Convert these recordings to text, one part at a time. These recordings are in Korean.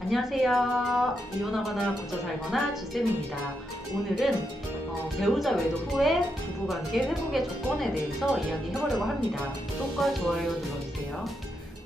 안녕하세요. 이혼하거나 고쳐 살거나 주쌤입니다. 오늘은 어, 배우자 외도 후에 부부관계 회복의 조건에 대해서 이야기해보려고 합니다. 구독과 좋아요 눌러주세요.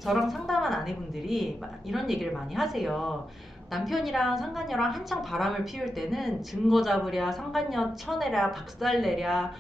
저랑 상담한 아내분들이 마- 이런 얘기를 많이 하세요. 남편이랑 상간녀랑 한창 바람을 피울 때는 증거 잡으랴, 상간녀 쳐내랴, 박살내랴,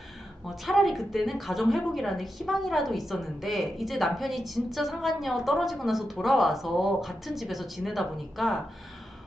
어, 차라리 그때는 가정 회복이라는 희망이라도 있었는데 이제 남편이 진짜 상간녀 떨어지고 나서 돌아와서 같은 집에서 지내다 보니까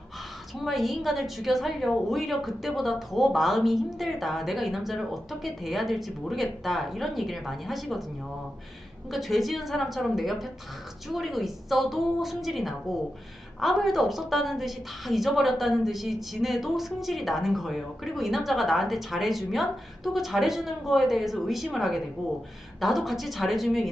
하, 정말 이 인간을 죽여 살려 오히려 그때보다 더 마음이 힘들다. 내가 이 남자를 어떻게 대해야 될지 모르겠다. 이런 얘기를 많이 하시거든요. 그러니까 죄 지은 사람처럼 내 옆에 탁 쭈그리고 있어도 승질이 나고 아무 일도 없었다는 듯이 다 잊어버렸다는 듯이 지내도 승질이 나는 거예요. 그리고 이 남자가 나한테 잘해주면 또 그 잘해주는 거에 대해서 의심을 하게 되고 나도 같이 잘해주면 이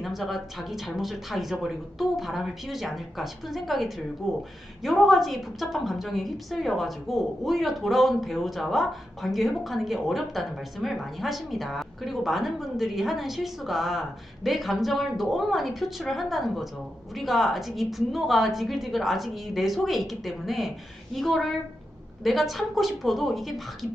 남자가 자기 잘못을 다 잊어버리고 또 바람을 피우지 않을까 싶은 생각이 들고 여러 가지 복잡한 감정에 휩쓸려가지고 오히려 돌아온 배우자와 관계 회복하는 게 어렵다는 말씀을 많이 하십니다. 그리고 많은 분들이 하는 실수가 내 감정을 너무 많이 표출을 한다는 거죠. 우리가 아직 이 분노가 디글디글 아직 이 내 속에 있기 때문에 이거를 내가 참고 싶어도 이게 막 입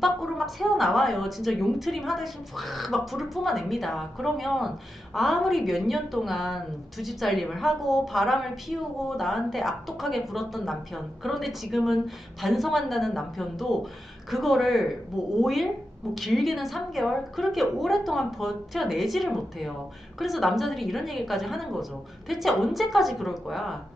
밖으로 막 새어나와요. 진짜 용트림 하듯이 확막 불을 뿜어냅니다. 그러면 아무리 몇 년 동안 두 집 살림을 하고 바람을 피우고 나한테 악독하게 굴었던 남편 그런데 지금은 반성한다는 남편도 그거를 뭐 5일 뭐 길게는 3개월 그렇게 오랫동안 버텨내지를 못해요. 그래서 남자들이 이런 얘기까지 하는 거죠. 대체 언제까지 그럴 거야?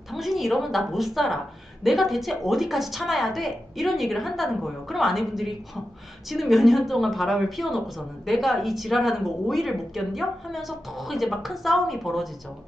당신이 이러면 나 못 살아. 내가 대체 어디까지 참아야 돼? 이런 얘기를 한다는 거예요. 그럼 아내분들이 "허, 지는 몇 년 동안 바람을 피워놓고서는 내가 이 지랄하는 거 5일을 못 견뎌? 하면서 또 이제 막 큰 싸움이 벌어지죠.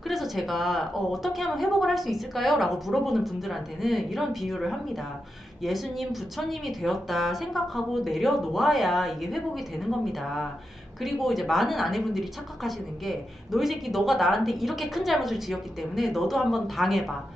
그래서 제가 어, 떻게 하면 회복을 할 수 있을까요? 라고 물어보는 분들한테는 이런 비유를 합니다. 예수님, 부처님이 되었다 생각하고 내려놓아야 이게 회복이 되는 겁니다. 그리고 이제 많은 아내분들이 착각하시는 게너이 새끼 너가 나한테 이렇게 큰 잘못을 지었기 때문에 너도 한번 당해봐.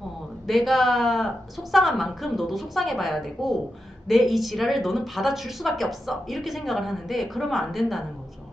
어, 내가 속상한 만큼 너도 속상해봐야 되고 내 이 지랄을 너는 받아줄 수밖에 없어 이렇게 생각을 하는데 그러면 안 된다는 거죠.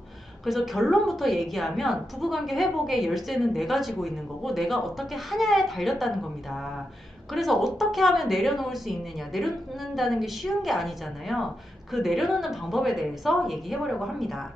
그래서 결론부터 얘기하면 부부관계 회복의 열쇠는 내가 쥐고 있는 거고 내가 어떻게 하냐에 달렸다는 겁니다. 그래서 어떻게 하면 내려놓을 수 있느냐 내려놓는다는 게 쉬운 게 아니잖아요. 그 내려놓는 방법에 대해서 얘기해 보려고 합니다.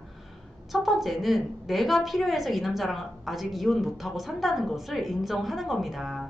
첫 번째는 내가 필요해서 이 남자랑 아직 이혼 못하고 산다는 것을 인정하는 겁니다.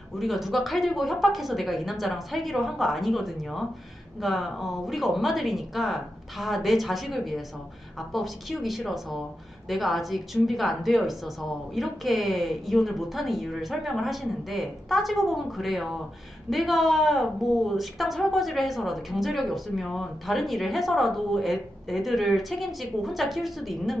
우리가 누가 칼 들고 협박해서 내가 이 남자랑 살기로 한 거 아니거든요. 그러니까 어, 우리가 엄마들이니까 다 내 자식을 위해서 아빠 없이 키우기 싫어서 내가 아직 준비가 안 되어 있어서 이렇게 이혼을 못하는 이유를 설명을 하시는데 따지고 보면 그래요. 내가 뭐 식당 설거지를 해서라도 경제력이 없으면 다른 일을 해서라도 애, 애들을 책임지고 혼자 키울 수도 있는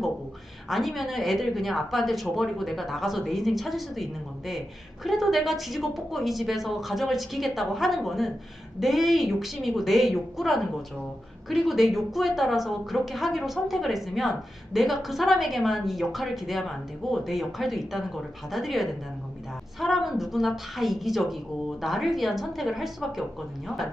거고 아니면은 애들 그냥 아빠한테 줘버리고 내가 나가서 내 인생 찾을 수도 있는 건데 그래도 내가 지지고 볶고 이 집에서 가정을 지키겠다고 하는 거는 내 욕심이고 내 욕구라는 거죠. 그리고 내 욕구에 따라서 그렇게 하기로 선택을 했으면 내가 그 사람에게만 이 역할을 기대하면 안 되고 내 역할도 있다는 거를 받아들여야 된다는 겁니다. 사람은 누구나 다 이기적이고 나를 위한 선택을 할 수밖에 없거든요. 그러니까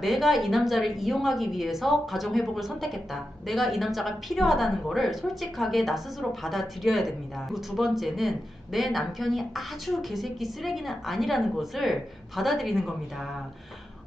내가 이 남자를 이용하기 위해서 가정 회복을 선택했다. 내가 이 남자가 필요하다는 거를 솔직하게 나 스스로 받아들여야 됩니다. 그리고 두 번째는 내 남편이 아주 개새끼 쓰레기는 아니라는 것을 받아들이는 겁니다.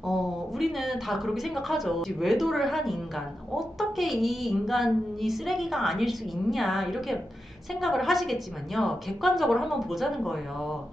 어, 우리는 다 그렇게 생각하죠. 외도를 한 인간, 어떻게 이 인간이 쓰레기가 아닐 수 있냐, 이렇게 생각을 하시겠지만요. 객관적으로 한번 보자는 거예요.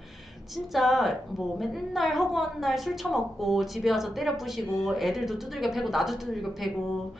진짜 뭐 맨날 허구한 날술 처먹고 집에 와서 때려 부시고 애들도 두들겨 패고 나도 두들겨 패고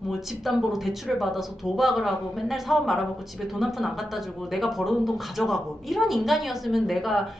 뭐 집담보로 대출을 받아서 도박을 하고 맨날 사업 말아먹고 집에 돈 한 푼 안 갖다 주고 내가 벌어둔 돈 가져가고 이런 인간이었으면 내가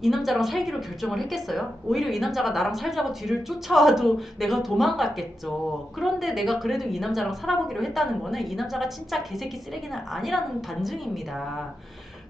이 남자랑 살기로 결정을 했겠어요? 오히려 이 남자가 나랑 살자고 뒤를 쫓아와도 내가 도망갔겠죠. 그런데 내가 그래도 이 남자랑 살아보기로 했다는 거는 이 남자가 진짜 개새끼 쓰레기는 아니라는 반증입니다.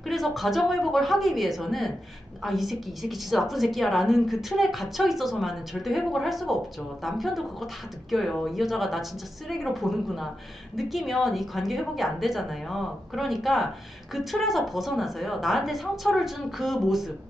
그래서 가정 회복을 하기 위해서는 아 이 새끼 이 새끼 진짜 나쁜 새끼야라는 그 틀에 갇혀 있어서만은 절대 회복을 할 수가 없죠. 남편도 그거 다 느껴요. 이 여자가 나 진짜 쓰레기로 보는구나. 느끼면 이 관계 회복이 안 되잖아요. 그러니까 그 틀에서 벗어나서요. 나한테 상처를 준 그 모습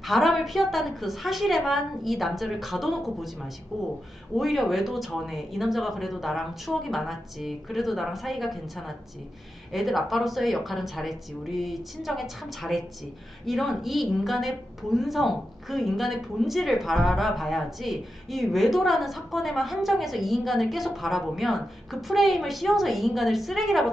바람을 피웠다는 그 사실에만 이 남자를 가둬놓고 보지 마시고 오히려 외도 전에 이 남자가 그래도 나랑 추억이 많았지 그래도 나랑 사이가 괜찮았지 애들 아빠로서의 역할은 잘했지 우리 친정에 참 잘했지 이런 이 인간의 본성 그 인간의 본질을 바라봐야지 이 외도라는 사건에만 한정해서 이 인간을 계속 바라보면 그 프레임을 씌워서 이 인간을 쓰레기라고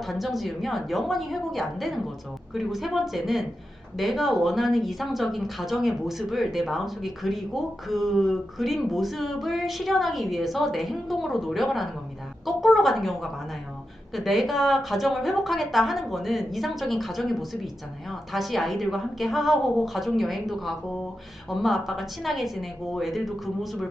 단정 지으면 영원히 회복이 안 되는 거죠 그리고 세 번째는 내가 원하는 이상적인 가정의 모습을 내 마음속에 그리고 그 그린 모습을 실현하기 위해서 내 행동으로 노력을 하는 겁니다. 거꾸로 가는 경우가 많아요. 그러니까 내가 가정을 회복하겠다 하는 거는 이상적인 가정의 모습이 있잖아요. 다시 아이들과 함께 하하호호 가족 여행도 가고 엄마 아빠가 친하게 지내고 애들도 그 모습을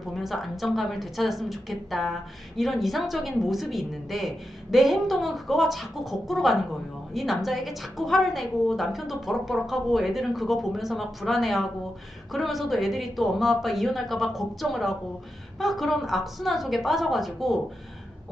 보면서 안정감을 되찾았으면 좋겠다. 이런 이상적인 모습이 있는데 내 행동은 그거와 자꾸 거꾸로 가는 거예요. 이 남자에게 자꾸 화를 내고 남편도 버럭버럭하고 애들은 그거 보면서 막 불안해하고 그러면서도 애들이 또 엄마 아빠 이혼할까봐 걱정을 하고 막 그런 악순환 속에 빠져가지고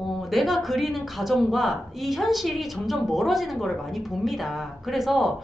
어, 내가 그리는 가정과 이 현실이 점점 멀어지는 것을 많이 봅니다. 그래서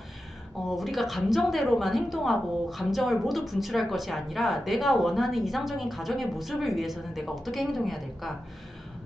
어, 우리가 감정대로만 행동하고 감정을 모두 분출할 것이 아니라 내가 원하는 이상적인 가정의 모습을 위해서는 내가 어떻게 행동해야 될까?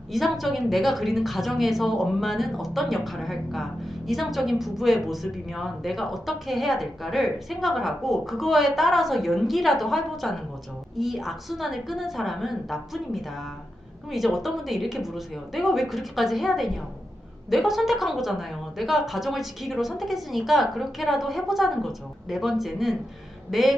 이상적인 내가 그리는 가정에서 엄마는 어떤 역할을 할까? 이상적인 부부의 모습이면 내가 어떻게 해야 될까를 생각을 하고 그거에 따라서 연기라도 해보자는 거죠. 이 악순환을 끄는 사람은 나뿐입니다. 그럼 이제 어떤 분들이 이렇게 물으세요. 내가 왜 그렇게까지 해야 되냐고. 내가 선택한 거잖아요. 내가 가정을 지키기로 선택했으니까 그렇게라도 해보자는 거죠. 네 번째는 내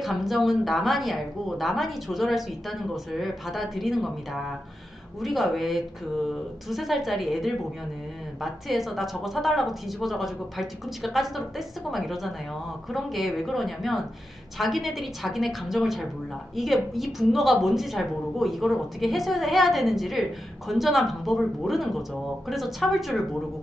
감정은 나만이 알고 나만이 조절할 수 있다는 것을 받아들이는 겁니다. 우리가 왜 그 두세 살짜리 애들 보면은 마트에서 나 저거 사달라고 뒤집어져가지고 발 뒤꿈치가 까지도록 떼쓰고 막 이러잖아요. 그런 게 왜 그러냐면 자기네들이 자기네 감정을 잘 몰라. 이게 이 분노가 뭔지 잘 모르고 이거를 어떻게 해소해야 되는지를 건전한 방법을 모르는 거죠. 그래서 참을 줄을 모르고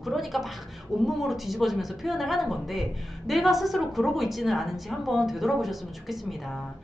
그러니까 막 온몸으로 뒤집어지면서 표현을 하는 건데 내가 스스로 그러고 있지는 않은지 한번 되돌아보셨으면 좋겠습니다.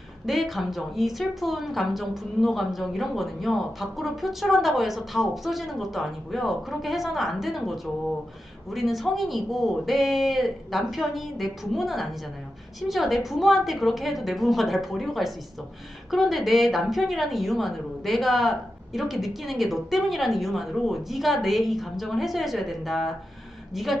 내 감정, 이 슬픈 감정, 분노 감정 이런 거는요 밖으로 표출한다고 해서 다 없어지는 것도 아니고요 그렇게 해서는 안 되는 거죠. 우리는 성인이고 내 남편이 내 부모는 아니잖아요. 심지어 내 부모한테 그렇게 해도 내 부모가 날 버리고 갈 수 있어. 그런데 내 남편이라는 이유만으로 내가 이렇게 느끼는 게 너 때문이라는 이유만으로 네가 내 이 감정을 해소해 줘야 된다. 네가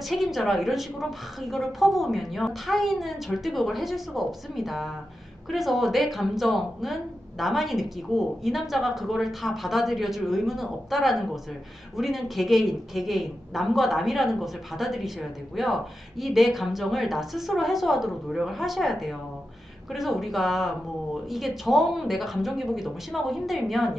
책임져라 이런 식으로 막 이거를 퍼부으면요 타인은 절대 그걸 해줄 수가 없습니다. 그래서 내 감정은 나만이 느끼고 이 남자가 그거를 다 받아들여줄 의무는 없다라는 것을 우리는 개개인, 개개인, 남과 남이라는 것을 받아들이셔야 되고요. 이 내 감정을 나 스스로 해소하도록 노력을 하셔야 돼요. 그래서 우리가 뭐 이게 정 내가 감정 기복이 너무 심하고 힘들면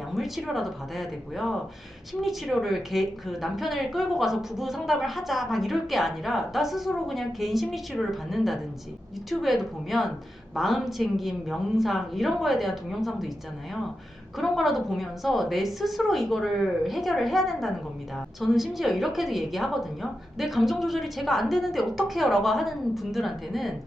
약물 치료라도 받아야 되고요. 심리 치료를 개, 그 남편을 끌고 가서 부부 상담을 하자 막 이럴 게 아니라 나 스스로 그냥 개인 심리 치료를 받는다든지 유튜브에도 보면 마음 챙김, 명상 이런 거에 대한 동영상도 있잖아요. 그런 거라도 보면서 내 스스로 이거를 해결을 해야 된다는 겁니다. 저는 심지어 이렇게도 얘기하거든요. 내 감정 조절이 제가 안 되는데 어떡해요? 라고 하는 분들한테는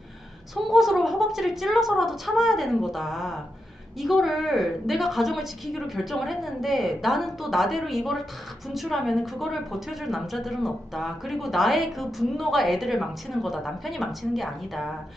송곳으로 허벅지를 찔러서라도 참아야 되는 거다. 이거를 내가 가정을 지키기로 결정을 했는데 나는 또 나대로 이거를 다 분출하면 그거를 버텨줄 남자들은 없다. 그리고 나의 그 분노가 애들을 망치는 거다. 남편이 망치는 게 아니다.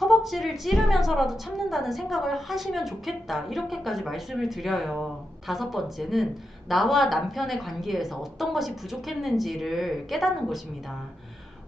허벅지를 찌르면서라도 참는다는 생각을 하시면 좋겠다. 이렇게까지 말씀을 드려요. 다섯 번째는 나와 남편의 관계에서 어떤 것이 부족했는지를 깨닫는 것입니다.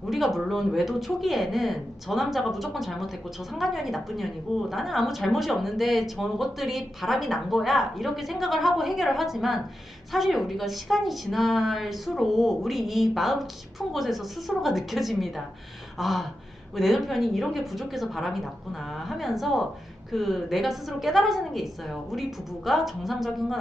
우리가 물론 외도 초기에는 저 남자가 무조건 잘못했고 저 상간년이 나쁜 년이고 나는 아무 잘못이 없는데 저것들이 바람이 난 거야 이렇게 생각을 하고 해결을 하지만 사실 우리가 시간이 지날수록 우리 이 마음 깊은 곳에서 스스로가 느껴집니다. 아, 내 남편이 이런 게 부족해서 바람이 났구나 하면서 그 내가 스스로 깨달아지는 게 있어요. 우리 부부가 정상적인 건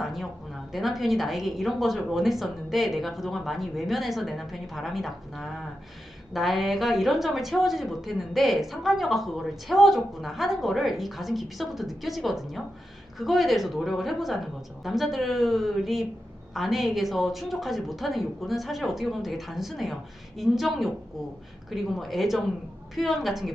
아니었구나. 내 남편이 나에게 이런 것을 원했었는데 내가 그동안 많이 외면해서 내 남편이 바람이 났구나. 내가 이런 점을 채워주지 못했는데 상간녀가 그거를 채워줬구나 하는 거를 이 가슴 깊이서부터 느껴지거든요. 그거에 대해서 노력을 해보자는 거죠. 남자들이 아내에게서 충족하지 못하는 욕구는 사실 어떻게 보면 되게 단순해요. 인정 욕구, 그리고 뭐 애정 표현 같은 게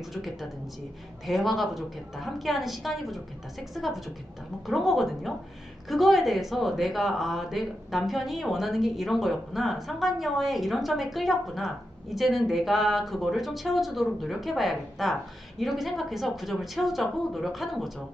부족했다든지, 대화가 부족했다, 함께하는 시간이 부족했다, 섹스가 부족했다, 뭐 그런 거거든요. 그거에 대해서 내가 아, 내 남편이 원하는 게 이런 거였구나, 상간녀의 이런 점에 끌렸구나, 이제는 내가 그거를 좀 채워주도록 노력해봐야겠다. 이렇게 생각해서 그 점을 채우자고 노력하는 거죠.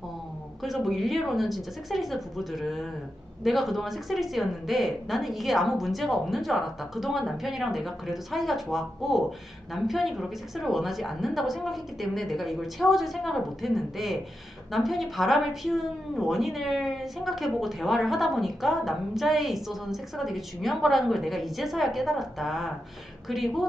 어, 그래서 뭐 일례로는 진짜 섹스리스 부부들은 내가 그동안 섹스리스였는데 나는 이게 아무 문제가 없는 줄 알았다. 그동안 남편이랑 내가 그래도 사이가 좋았고 남편이 그렇게 섹스를 원하지 않는다고 생각했기 때문에 내가 이걸 채워줄 생각을 못 했는데 남편이 바람을 피운 원인을 생각해보고 대화를 하다 보니까 남자에 있어서는 섹스가 되게 중요한 거라는 걸 내가 이제서야 깨달았다. 그리고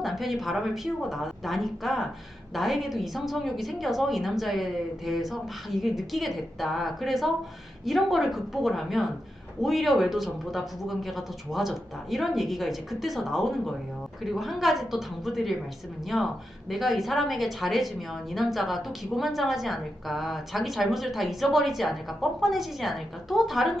남편이 바람을 피우고 나, 나니까 나에게도 이성 성욕이 생겨서 이 남자에 대해서 막 이게 느끼게 됐다. 그래서 이런 거를 극복을 하면 오히려 외도 전보다 부부관계가 더 좋아졌다. 이런 얘기가 이제 그때서 나오는 거예요. 그리고 한 가지 또 당부드릴 말씀은요. 내가 이 사람에게 잘해주면 이 남자가 또 기고만장하지 않을까. 자기 잘못을 다 잊어버리지 않을까. 뻔뻔해지지 않을까. 또 다른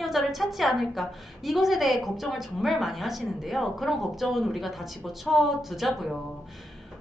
여자를 찾지 않을까. 이것에 대해 걱정을 정말 많이 하시는데요. 그런 걱정은 우리가 다 집어쳐 두자고요.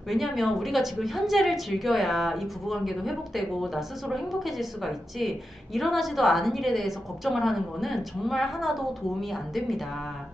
왜냐면 우리가 지금 현재를 즐겨야 이 부부관계도 회복되고 나 스스로 행복해질 수가 있지 일어나지도 않은 일에 대해서 걱정을 하는 거는 정말 하나도 도움이 안 됩니다.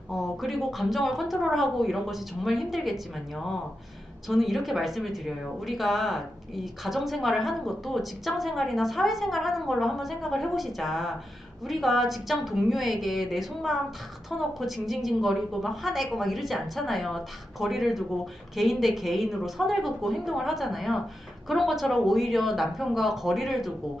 어, 그리고 감정을 컨트롤하고 이런 것이 정말 힘들겠지만요. 저는 이렇게 말씀을 드려요. 우리가 이 가정 생활을 하는 것도 직장 생활이나 사회 생활 하는 걸로 한번 생각을 해보시자. 우리가 직장 동료에게 내 속마음 다 터놓고 징징징거리고 막 화내고 막 이러지 않잖아요. 다 거리를 두고 개인 대 개인으로 선을 긋고 행동을 하잖아요. 그런 것처럼 오히려 남편과 거리를 두고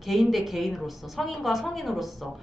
개인 대 개인으로서 성인과 성인으로서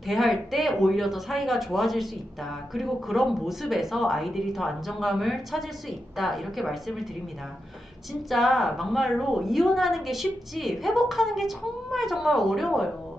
대할 때 오히려 더 사이가 좋아질 수 있다. 그리고 그런 모습에서 아이들이 더 안정감을 찾을 수 있다. 이렇게 말씀을 드립니다. 진짜 막말로 이혼하는 게 쉽지 회복하는 게 정말 정말 어려워요.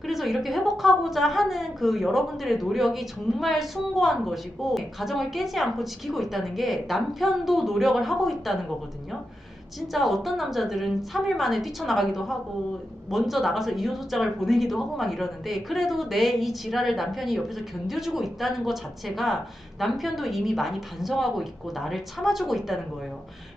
그래서 이렇게 회복하고자 하는 그 여러분들의 노력이 정말 숭고한 것이고 가정을 깨지 않고 지키고 있다는 게 남편도 노력을 하고 있다는 거거든요. 진짜 어떤 남자들은 3일 만에 뛰쳐나가기도 하고 먼저 나가서 이혼 소장을 보내기도 하고 막 이러는데 그래도 내 이 지랄을 남편이 옆에서 견뎌주고 있다는 것 자체가 남편도 이미 많이 반성하고 있고 나를 참아주고 있다는 거예요.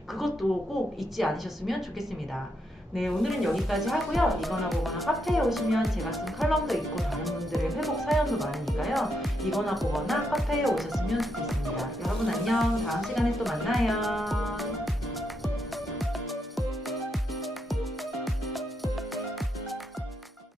그것도 꼭 잊지 않으셨으면 좋겠습니다. 네, 오늘은 여기까지 하고요. 이거나 보거나 카페에 오시면 제가 쓴 칼럼도 있고 다른 분들의 회복 사연도 많으니까요. 이거나 보거나 카페에 오셨으면 좋겠습니다. 여러분 안녕. 다음 시간에 또 만나요.